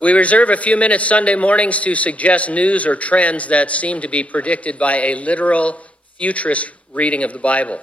We reserve a few minutes Sunday mornings to suggest news or trends that seem to be predicted by a literal futurist reading of the Bible.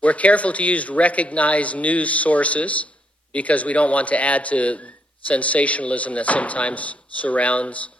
We're careful to use recognized news sources because we don't want to add to sensationalism that sometimes surrounds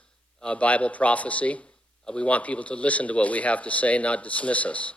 uh, Bible prophecy. Uh, we want people to listen to what we have to say, not dismiss us.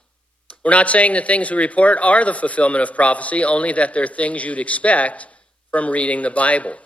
We're not saying the things we report are the fulfillment of prophecy, only that they're things you'd expect from reading the Bible.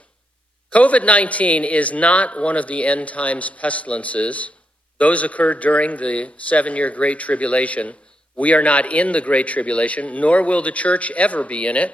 COVID 19 is not one of the end times pestilences. Those occurred during the seven year Great Tribulation. We are not in the Great Tribulation, nor will the church ever be in it.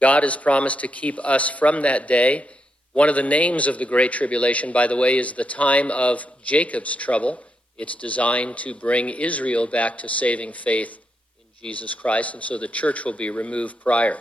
God has promised to keep us from that day. One of the names of the Great Tribulation, by the way, is the time of Jacob's trouble. It's designed to bring Israel back to saving faith in Jesus Christ, and so the church will be removed prior.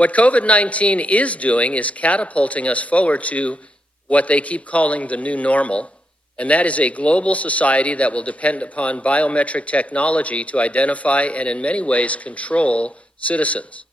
What COVID 19 is doing is catapulting us forward to what they keep calling the new normal, and that is a global society that will depend upon biometric technology to identify and, in many ways, control citizens.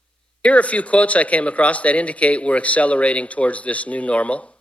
Here are a few quotes I came across that indicate we're accelerating towards this new normal.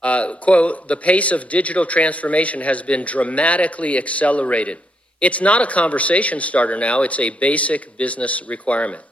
Uh, quote, the pace of digital transformation has been dramatically accelerated. It's not a conversation starter now, it's a basic business requirement.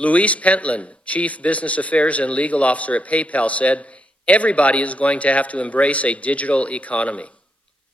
Louise Pentland, Chief Business Affairs and Legal Officer at PayPal, said everybody is going to have to embrace a digital economy.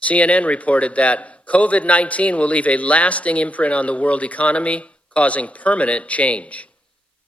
CNN reported that COVID 19 will leave a lasting imprint on the world economy, causing permanent change.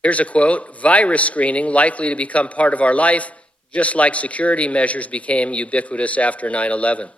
Here's a quote Virus screening likely to become part of our life, just like security measures became ubiquitous after 9 11.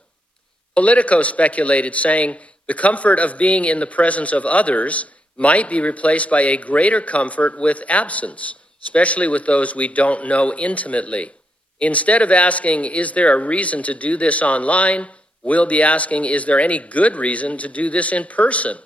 Politico speculated, saying, The comfort of being in the presence of others might be replaced by a greater comfort with absence, especially with those we don't know intimately. Instead of asking, is there a reason to do this online? We'll be asking, is there any good reason to do this in person?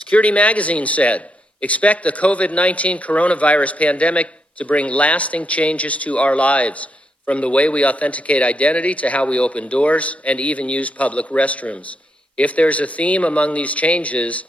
Security Magazine said, expect the COVID 19 coronavirus pandemic to bring lasting changes to our lives, from the way we authenticate identity to how we open doors and even use public restrooms. If there's a theme among these changes,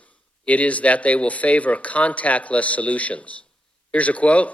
it is that they will favor contactless solutions. Here's a quote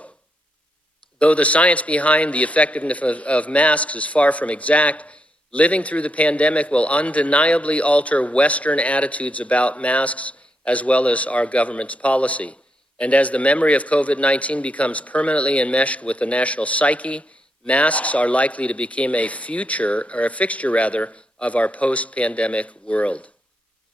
Though the science behind the effectiveness of, of, masks is far from exact, living through the pandemic will undeniably alter Western attitudes about masks as well as our government's policy. And as the memory of COVID 19 becomes permanently enmeshed with the national psyche, masks are likely to become a future, or a fixture rather, of our post pandemic world.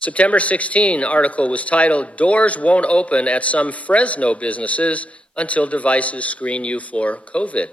September 16 article was titled Doors Won't Open at Some Fresno Businesses Until Devices Screen You for COVID.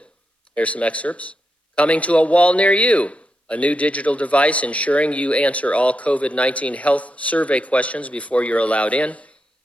Here's some excerpts. Coming to a wall near you, a new digital device ensuring you answer all COVID 19 health survey questions before you're allowed in.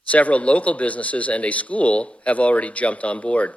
Several local businesses and a school have already jumped on board.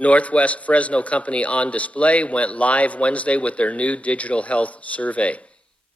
Northwest Fresno Company on display went live Wednesday with their new digital health survey.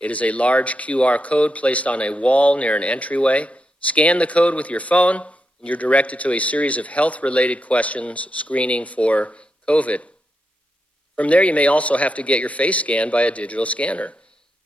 It is a large QR code placed on a wall near an entryway. Scan the code with your phone, and you're directed to a series of health related questions screening for COVID. From there, you may also have to get your face scanned by a digital scanner.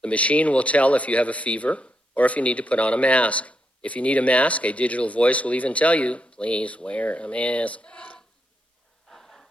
The machine will tell if you have a fever or if you need to put on a mask. If you need a mask, a digital voice will even tell you, please wear a mask.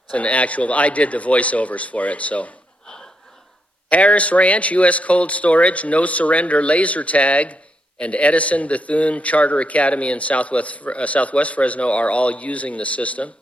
It's an actual, I did the voiceovers for it, so Harris Ranch, U.S. Cold Storage, No Surrender Laser Tag, and Edison Bethune Charter Academy in Southwest, uh, Southwest Fresno are all using the system.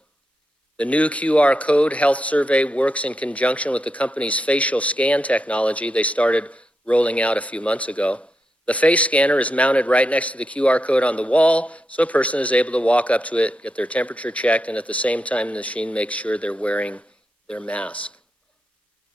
The new QR code health survey works in conjunction with the company's facial scan technology they started rolling out a few months ago. The face scanner is mounted right next to the QR code on the wall, so a person is able to walk up to it, get their temperature checked, and at the same time, the machine makes sure they're wearing their mask.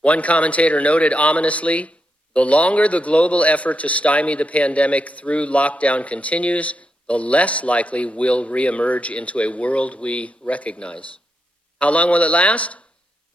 One commentator noted ominously the longer the global effort to stymie the pandemic through lockdown continues, the less likely we'll reemerge into a world we recognize. How long will it last?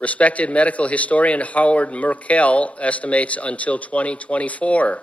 Respected medical historian Howard Markel estimates until 2024.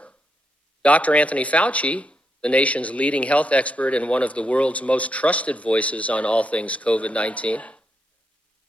Dr. Anthony Fauci, the nation's leading health expert and one of the world's most trusted voices on all things COVID 19,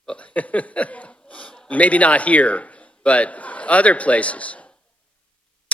maybe not here, but other places.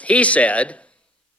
He said,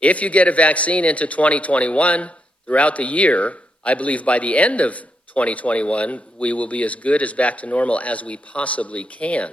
if you get a vaccine into 2021 throughout the year, I believe by the end of 2021, we will be as good as back to normal as we possibly can.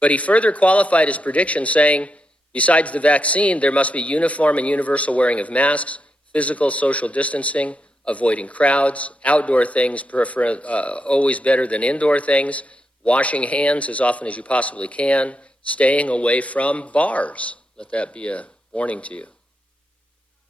But he further qualified his prediction, saying, Besides the vaccine, there must be uniform and universal wearing of masks, physical social distancing, avoiding crowds, outdoor things, prefer, uh, always better than indoor things, washing hands as often as you possibly can, staying away from bars. Let that be a warning to you.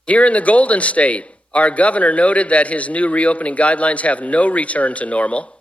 Here in the Golden State, our governor noted that his new reopening guidelines have no return to normal.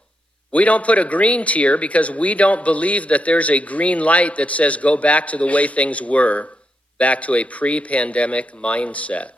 We don't put a green tier because we don't believe that there's a green light that says go back to the way things were, back to a pre pandemic mindset.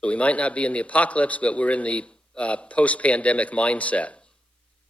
So we might not be in the apocalypse, but we're in the uh, post pandemic mindset.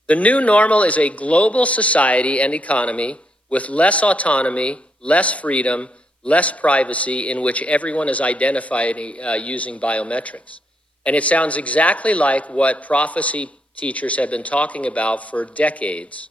The new normal is a global society and economy with less autonomy, less freedom, less privacy, in which everyone is identified uh, using biometrics. And it sounds exactly like what prophecy teachers have been talking about for decades,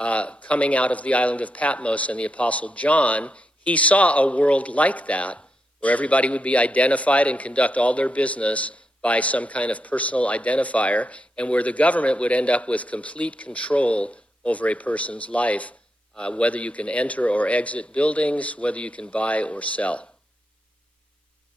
uh, coming out of the island of Patmos and the Apostle John. He saw a world like that where everybody would be identified and conduct all their business by some kind of personal identifier, and where the government would end up with complete control over a person's life, uh, whether you can enter or exit buildings, whether you can buy or sell.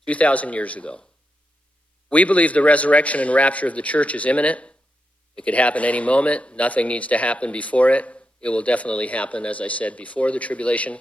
2,000 years ago. We believe the resurrection and rapture of the church is imminent. It could happen any moment. Nothing needs to happen before it. It will definitely happen, as I said, before the tribulation.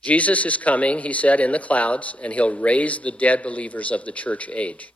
Jesus is coming, he said, in the clouds, and he'll raise the dead believers of the church age.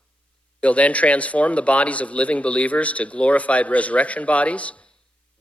He'll then transform the bodies of living believers to glorified resurrection bodies.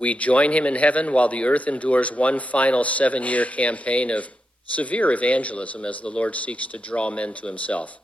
We join him in heaven while the earth endures one final seven year campaign of severe evangelism as the Lord seeks to draw men to himself.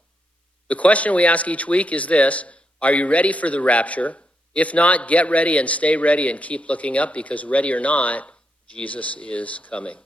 The question we ask each week is this Are you ready for the rapture? If not, get ready and stay ready and keep looking up because, ready or not, Jesus is coming.